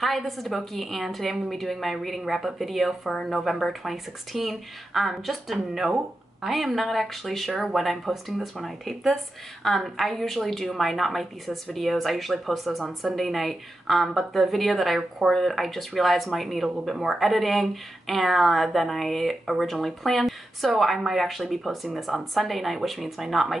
Hi, this is Deboki and today I'm going to be doing my reading wrap-up video for November 2016. Um, just a note, I am not actually sure when I'm posting this when I tape this. Um, I usually do my Not My Thesis videos. I usually post those on Sunday night, um, but the video that I recorded I just realized might need a little bit more editing uh, than I originally planned. So I might actually be posting this on Sunday night, which means my Not My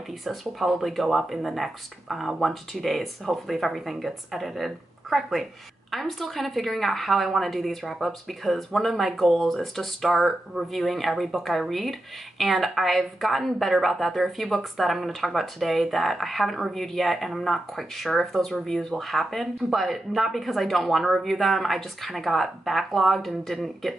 Thesis will probably go up in the next uh, one to two days, hopefully if everything gets edited correctly. I'm still kind of figuring out how I want to do these wrap-ups because one of my goals is to start reviewing every book I read and I've gotten better about that. There are a few books that I'm going to talk about today that I haven't reviewed yet and I'm not quite sure if those reviews will happen but not because I don't want to review them I just kind of got backlogged and didn't get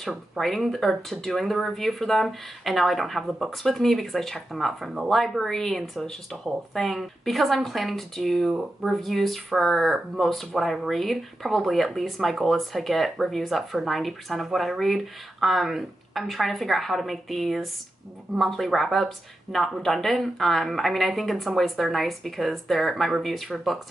to writing or to doing the review for them and now I don't have the books with me because I checked them out from the library and so it's just a whole thing. Because I'm planning to do reviews for most of what I read probably at least my goal is to get reviews up for 90% of what I read. Um, I'm trying to figure out how to make these monthly wrap-ups not redundant. Um, I mean, I think in some ways they're nice because they're, my reviews for books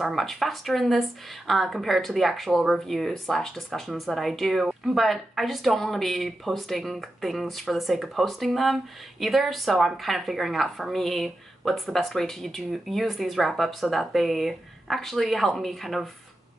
are much faster in this uh, compared to the actual review slash discussions that I do. But I just don't want to be posting things for the sake of posting them either, so I'm kind of figuring out for me what's the best way to do, use these wrap-ups so that they actually help me kind of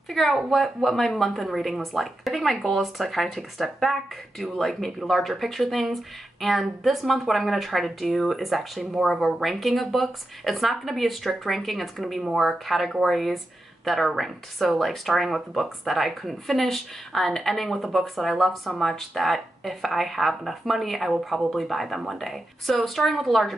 figure out what, what my month in reading was like. I think my goal is to kind of take a step back, do like maybe larger picture things, and this month what I'm going to try to do is actually more of a ranking of books. It's not going to be a strict ranking, it's going to be more categories that are ranked. So like starting with the books that I couldn't finish and ending with the books that I love so much that if I have enough money, I will probably buy them one day. So starting with a larger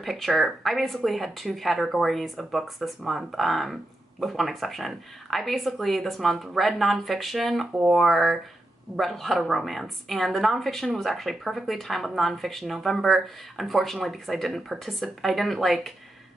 picture, I basically had two categories of books this month. Um, with one exception. I basically this month read nonfiction or read a lot of romance. And the nonfiction was actually perfectly timed with nonfiction November unfortunately because I didn't participate I didn't like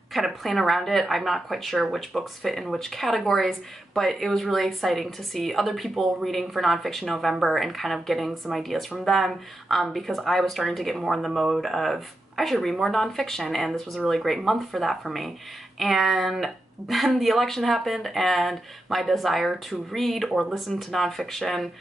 kind of plan around it. I'm not quite sure which books fit in which categories but it was really exciting to see other people reading for nonfiction November and kind of getting some ideas from them um, because I was starting to get more in the mode of I should read more nonfiction and this was a really great month for that for me. And then the election happened and my desire to read or listen to nonfiction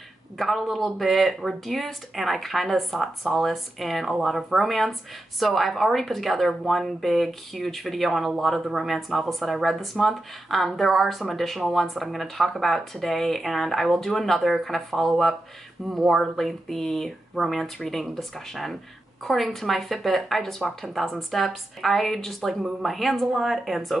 got a little bit reduced and I kind of sought solace in a lot of romance. So I've already put together one big huge video on a lot of the romance novels that I read this month. Um, there are some additional ones that I'm going to talk about today and I will do another kind of follow-up more lengthy romance reading discussion according to my Fitbit, I just walked 10,000 steps. I just like move my hands a lot and so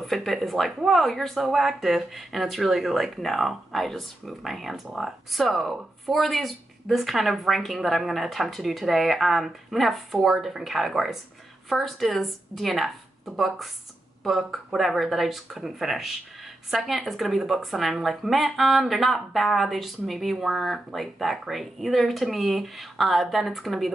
Fitbit is like, whoa, you're so active. And it's really like, no, I just move my hands a lot. So for these this kind of ranking that I'm gonna attempt to do today, um, I'm gonna have four different categories. First is DNF, the books, book, whatever, that I just couldn't finish. Second is gonna be the books that I'm like meh on. They're not bad, they just maybe weren't like that great either to me. Uh, then it's gonna be the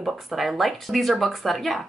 books that I liked. These are books that, yeah,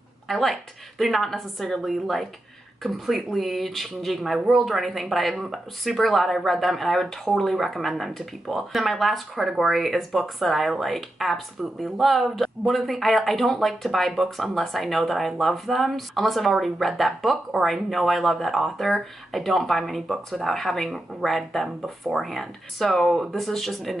I liked. They're not necessarily like completely changing my world or anything, but I'm super glad I read them and I would totally recommend them to people. Then my last category is books that I like absolutely loved. One of the things, I, I don't like to buy books unless I know that I love them. Unless I've already read that book or I know I love that author, I don't buy many books without having read them beforehand. So this is just an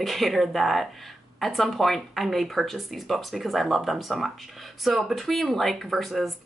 indicator that at some point I may purchase these books because I love them so much. So between like versus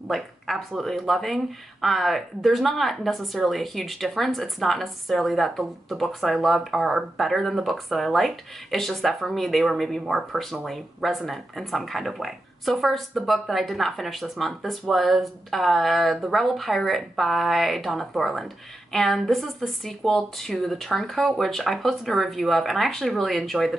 like absolutely loving. Uh, there's not necessarily a huge difference. It's not necessarily that the, the books that I loved are better than the books that I liked. It's just that for me, they were maybe more personally resonant in some kind of way. So first, the book that I did not finish this month. This was uh, The Rebel Pirate by Donna Thorland. And this is the sequel to The Turncoat, which I posted a review of, and I actually really enjoyed The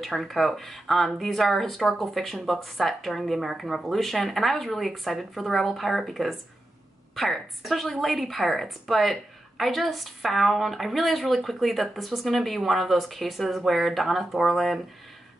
Turncoat. Um, these are historical fiction books set during the American Revolution, and I was really excited for The Rebel Pirate because pirates, especially lady pirates, but I just found, I realized really quickly that this was gonna be one of those cases where Donna Thorland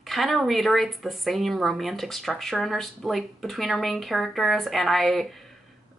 kind of reiterates the same romantic structure in her, like, between her main characters, and I,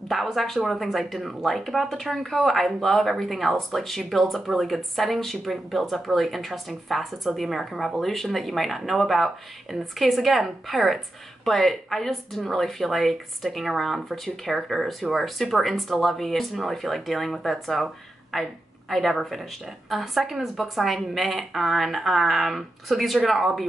that was actually one of the things I didn't like about the Turncoat. I love everything else. Like she builds up really good settings. She bring, builds up really interesting facets of the American Revolution that you might not know about. In this case, again, pirates. But I just didn't really feel like sticking around for two characters who are super insta-lovey. I just didn't really feel like dealing with it. So I I never finished it. Uh, second is books I met on. Um, so these are gonna all be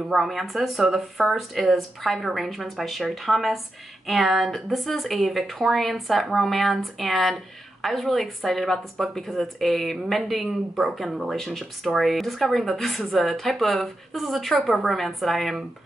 romances. So the first is Private Arrangements by Sherry Thomas, and this is a Victorian set romance and I was really excited about this book because it's a mending broken relationship story. Discovering that this is a type of, this is a trope of romance that I am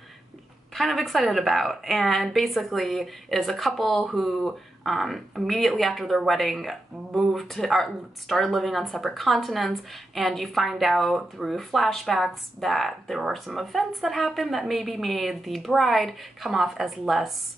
kind of excited about. And basically is a couple who um, immediately after their wedding moved to uh, started living on separate continents and you find out through flashbacks that there were some events that happened that maybe made the bride come off as less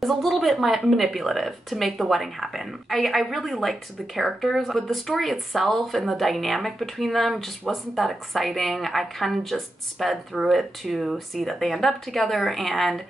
is a little bit manipulative to make the wedding happen. I, I really liked the characters, but the story itself and the dynamic between them just wasn't that exciting. I kind of just sped through it to see that they end up together and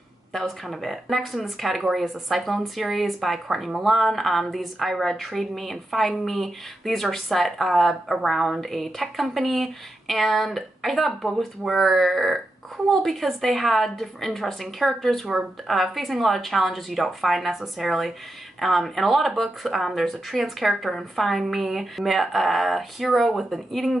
that was kind of it. Next in this category is the Cyclone series by Courtney Milan. Um, these I read Trade Me and Find Me. These are set uh, around a tech company and I thought both were cool because they had different interesting characters who were uh, facing a lot of challenges you don't find necessarily um, in a lot of books. Um, there's a trans character in Find Me, a hero with an eating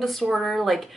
disorder. Like,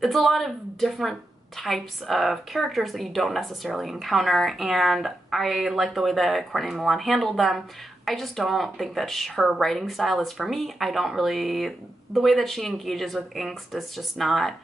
it's a lot of different types of characters that you don't necessarily encounter and I like the way that Courtney Milan handled them. I just don't think that her writing style is for me. I don't really, the way that she engages with angst is just not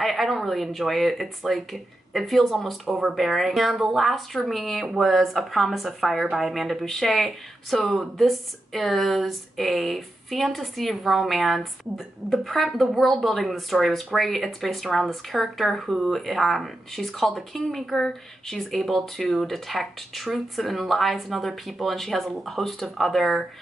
I, I don't really enjoy it. It's like, it feels almost overbearing. And the last for me was A Promise of Fire by Amanda Bouchet. So this is a fantasy romance. The the, the world building of the story was great. It's based around this character who um, she's called the Kingmaker. She's able to detect truths and lies in other people, and she has a host of other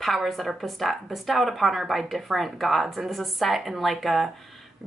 powers that are bestowed upon her by different gods. And this is set in like a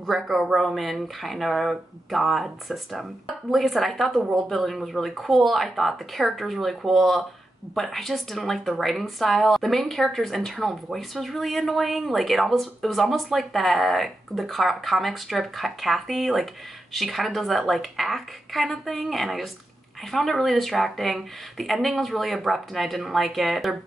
Greco-Roman kind of god system. Like I said, I thought the world building was really cool. I thought the characters really cool, but I just didn't like the writing style. The main character's internal voice was really annoying. Like it almost, it was almost like the the comic strip Cathy. Like she kind of does that like ack kind of thing, and I just I found it really distracting. The ending was really abrupt and I didn't like it. There,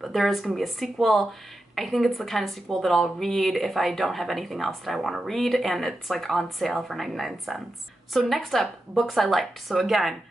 there is gonna be a sequel I think it's the kind of sequel that I'll read if I don't have anything else that I want to read and it's like on sale for 99 cents. So next up, books I liked. So again,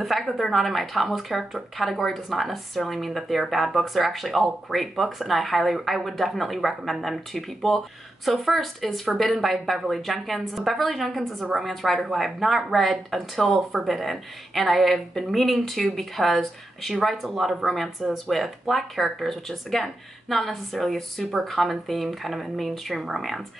the fact that they're not in my topmost character category does not necessarily mean that they are bad books. They're actually all great books and I highly, I would definitely recommend them to people. So first is Forbidden by Beverly Jenkins. Beverly Jenkins is a romance writer who I have not read until Forbidden and I have been meaning to because she writes a lot of romances with black characters, which is again, not necessarily a super common theme kind of in mainstream romance.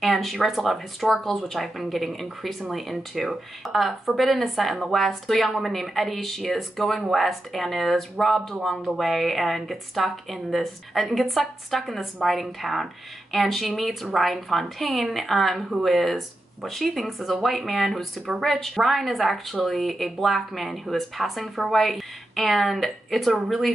And she writes a lot of historicals, which I've been getting increasingly into. Uh, Forbidden is set in the West. So a young woman named Eddie, she is going west and is robbed along the way and gets stuck in this, and gets stuck, stuck in this mining town. And she meets Ryan Fontaine, um, who is what she thinks is a white man who's super rich. Ryan is actually a black man who is passing for white and it's a really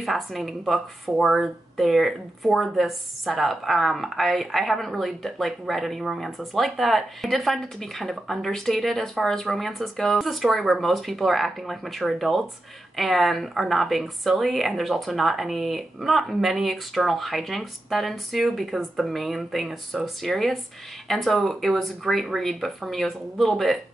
fascinating book for their for this setup. Um, I, I haven't really like read any romances like that. I did find it to be kind of understated as far as romances go. It's a story where most people are acting like mature adults and are not being silly and there's also not any, not many external hijinks that ensue because the main thing is so serious. And so it was a great read but for me it was a little bit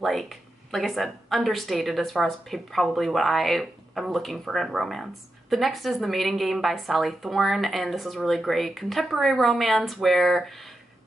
like, like I said, understated as far as probably what I am looking for in romance. The next is The Mating Game by Sally Thorne, and this is really great contemporary romance where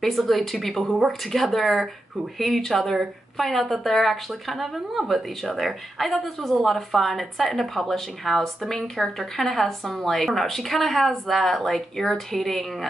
basically two people who work together, who hate each other, find out that they're actually kind of in love with each other. I thought this was a lot of fun. It's set in a publishing house. The main character kind of has some like, I don't know, she kind of has that like irritating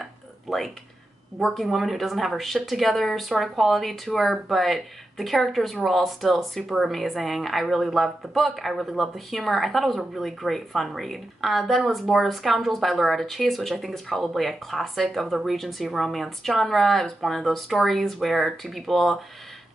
like working woman who doesn't have her shit together sort of quality to her, but the characters were all still super amazing. I really loved the book. I really loved the humor. I thought it was a really great fun read. Uh, then was Lord of Scoundrels by Loretta Chase, which I think is probably a classic of the Regency romance genre. It was one of those stories where two people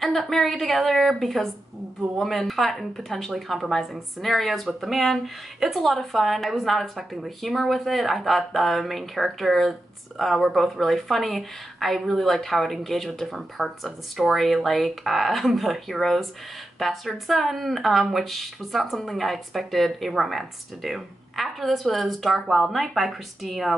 end up married together because the woman caught in potentially compromising scenarios with the man. It's a lot of fun. I was not expecting the humor with it. I thought the main characters uh, were both really funny. I really liked how it engaged with different parts of the story like uh, the hero's bastard son, um, which was not something I expected a romance to do. After this was Dark Wild Night by Christina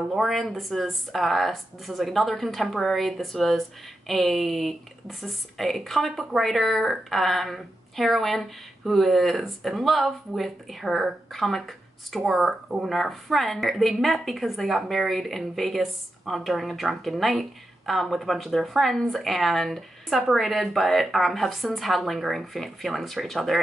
Lauren. This is uh, this is like another contemporary. This was a this is a comic book writer um, heroine who is in love with her comic store owner friend. They met because they got married in Vegas um, during a drunken night um, with a bunch of their friends and separated, but um, have since had lingering fe feelings for each other.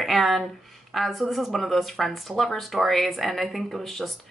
And uh, so this is one of those friends to lovers stories, and I think it was just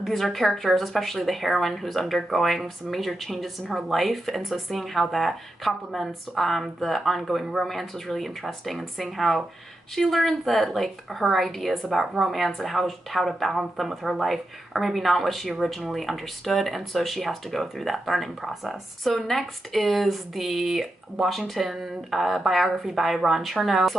these are characters, especially the heroine, who's undergoing some major changes in her life, and so seeing how that complements um, the ongoing romance was really interesting, and seeing how she learned that like her ideas about romance and how how to balance them with her life are maybe not what she originally understood and so she has to go through that learning process. So next is the Washington uh, biography by Ron Chernow. So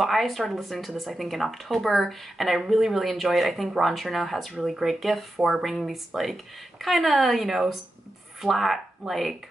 I started listening to this I think in October and I really really enjoy it. I think Ron Chernow has a really great gift for bringing these like kind of you know flat like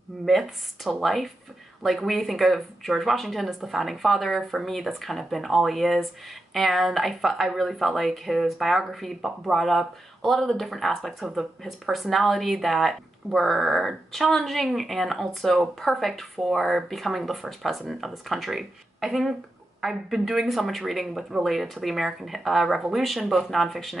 myths to life like we think of George Washington as the founding father. For me, that's kind of been all he is. And I felt I really felt like his biography brought up a lot of the different aspects of the his personality that were challenging and also perfect for becoming the first president of this country. I think I've been doing so much reading with related to the American uh, Revolution, both nonfiction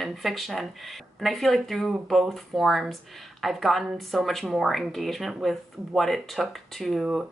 and fiction, and I feel like through both forms, I've gotten so much more engagement with what it took to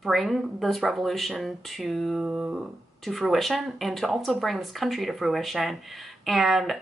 bring this revolution to to fruition and to also bring this country to fruition. And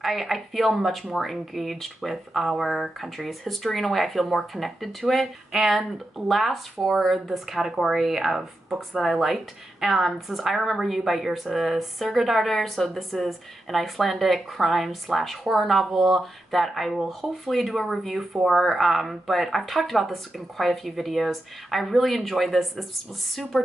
I, I feel much more engaged with our country's history in a way. I feel more connected to it. And last for this category of books that I liked, um, this is I Remember You by Yrsa Sigurdardóttir. So this is an Icelandic crime slash horror novel that I will hopefully do a review for. Um, but I've talked about this in quite a few videos. I really enjoyed this. This was super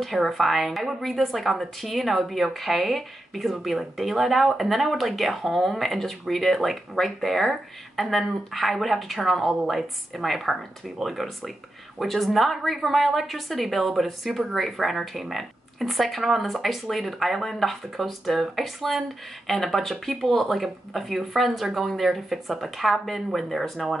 terrifying. I would read this like on the T and I would be okay because it would be like daylight out. And then I would like get home and just read it like right there and then I would have to turn on all the lights in my apartment to be able to go to sleep, which is not great for my electricity bill, but it's super great for entertainment. It's set kind of on this isolated island off the coast of Iceland and a bunch of people, like a, a few friends are going there to fix up a cabin when there's no one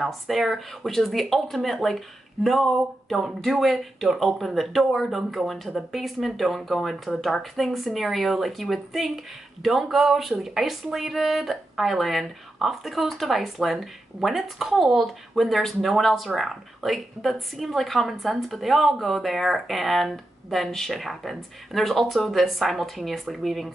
else there, which is the ultimate like no, don't do it, don't open the door, don't go into the basement, don't go into the dark thing scenario like you would think. Don't go to the isolated island off the coast of Iceland when it's cold, when there's no one else around. Like, that seems like common sense, but they all go there and then shit happens. And there's also this simultaneously weaving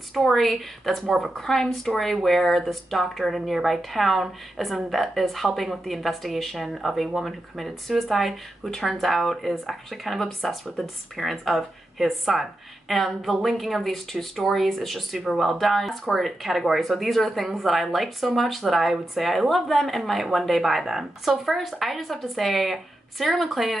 story that's more of a crime story where this doctor in a nearby town is, is helping with the investigation of a woman who committed suicide who turns out is actually kind of obsessed with the disappearance of his son. And the linking of these two stories is just super well done. Last category. So these are the things that I liked so much that I would say I love them and might one day buy them. So first, I just have to say Sarah MacLean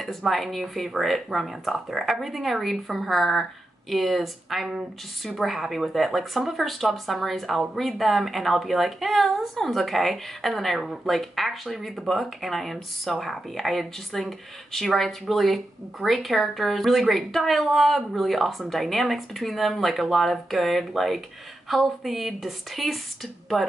is my new favorite romance author. Everything I read from her is I'm just super happy with it. Like some of her stub summaries, I'll read them and I'll be like, yeah, this sounds okay. And then I like actually read the book and I am so happy. I just think she writes really great characters, really great dialogue, really awesome dynamics between them, like a lot of good like healthy distaste but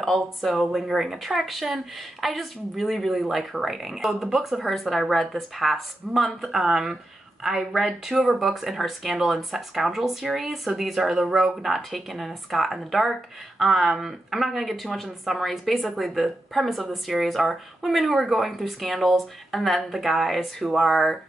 also lingering attraction. I just really, really like her writing. So the books of hers that I read this past month, um, I read two of her books in her Scandal and Scoundrel series. So these are The Rogue Not Taken and A Scot in the Dark. Um, I'm not going to get too much in the summaries. Basically, the premise of the series are women who are going through scandals and then the guys who are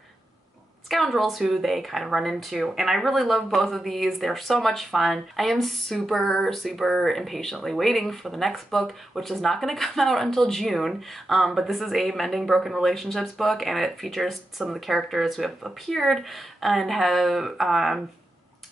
scoundrels who they kind of run into. And I really love both of these. They're so much fun. I am super, super impatiently waiting for the next book, which is not going to come out until June. Um, but this is a Mending Broken Relationships book and it features some of the characters who have appeared and have um,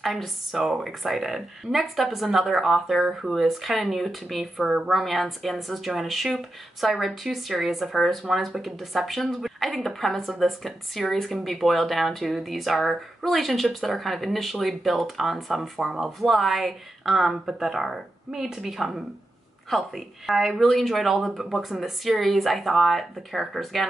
I'm just so excited. Next up is another author who is kind of new to me for romance, and this is Joanna Shupe. So I read two series of hers. One is Wicked Deceptions. I think the premise of this series can be boiled down to these are relationships that are kind of initially built on some form of lie, um, but that are made to become healthy. I really enjoyed all the books in this series. I thought the characters, again,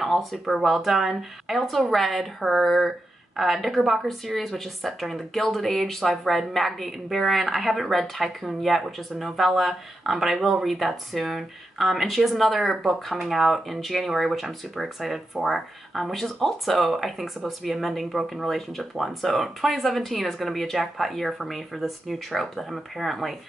all super well done. I also read her uh, Knickerbocker series, which is set during the Gilded Age. So I've read Magnate and Baron. I haven't read Tycoon yet, which is a novella, um, but I will read that soon. Um, and she has another book coming out in January, which I'm super excited for, um, which is also, I think, supposed to be a mending broken relationship one. So 2017 is going to be a jackpot year for me for this new trope that I'm apparently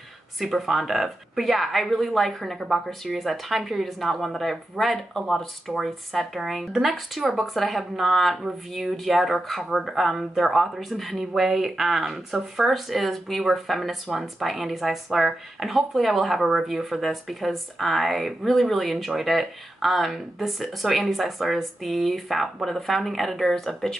super fond of. But yeah, I really like her Knickerbocker series. That time period is not one that I've read a lot of stories set during. The next two are books that I have not reviewed yet or covered um, their authors in any way. Um, so first is We Were Feminists Once by Andi Zeisler, and hopefully I will have a review for this because I really, really enjoyed it. Um, this So Andi Zeisler is the one of the founding editors of Bitch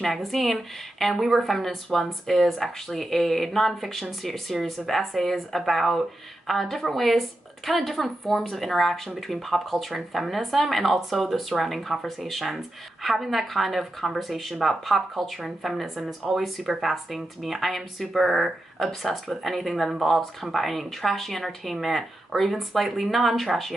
Magazine, and We Were Feminists Once is actually a nonfiction ser series of essays about uh, different ways, kind of different forms of interaction between pop culture and feminism and also the surrounding conversations. Having that kind of conversation about pop culture and feminism is always super fascinating to me. I am super obsessed with anything that involves combining trashy entertainment or even slightly non-trashy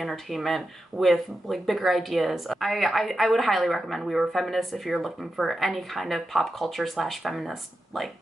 entertainment with like bigger ideas. I, I, I would highly recommend We Were Feminists if you're looking for any kind of pop culture slash feminist like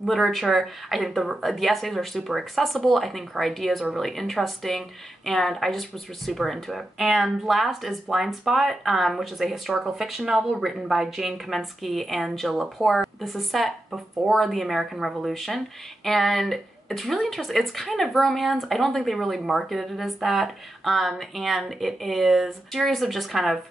literature. I think the, the essays are super accessible. I think her ideas are really interesting and I just was, super into it. And last is Blindspot, um, which is a historical fiction novel written by Jane Kamensky and Jill Lepore. This is set before the American Revolution and it's really interesting. It's kind of romance. I don't think they really marketed it as that. Um, and it is a series of just kind of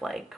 like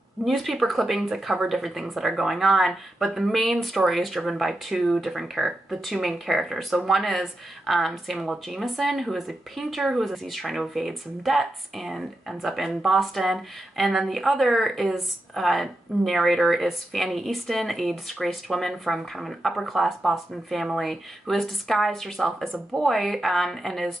newspaper clippings that cover different things that are going on, but the main story is driven by two different characters, the two main characters. So one is um, Samuel Jameson, who is a painter who is he's trying to evade some debts and ends up in Boston, and then the other is uh, narrator is Fanny Easton, a disgraced woman from kind of an upper class Boston family who has disguised herself as a boy um, and is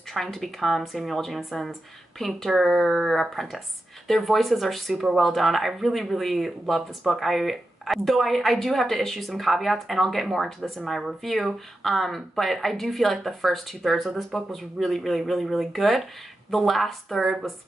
trying to become Samuel Jameson's painter apprentice. Their voices are super well done. I really, really love this book. I, I though I, I do have to issue some caveats and I'll get more into this in my review, um, but I do feel like the first two thirds of this book was really, really, really, really good. The last third was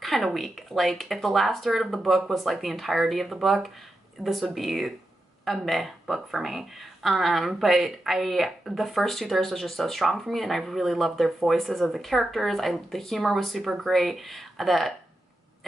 kind of weak. Like if the last third of the book was like the entirety of the book, this would be a meh book for me. Um, but I the first two thirds was just so strong for me, and I really loved their voices of the characters. I the humor was super great. That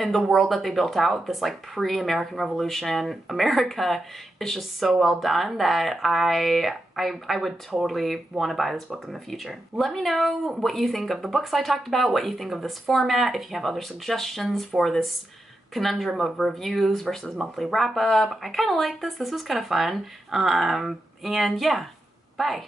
in the world that they built out, this like pre-American Revolution America is just so well done that I I, I would totally want to buy this book in the future. Let me know what you think of the books I talked about, what you think of this format, if you have other suggestions for this conundrum of reviews versus monthly wrap up. I kind of like this. This was kind of fun. Um, and yeah, bye.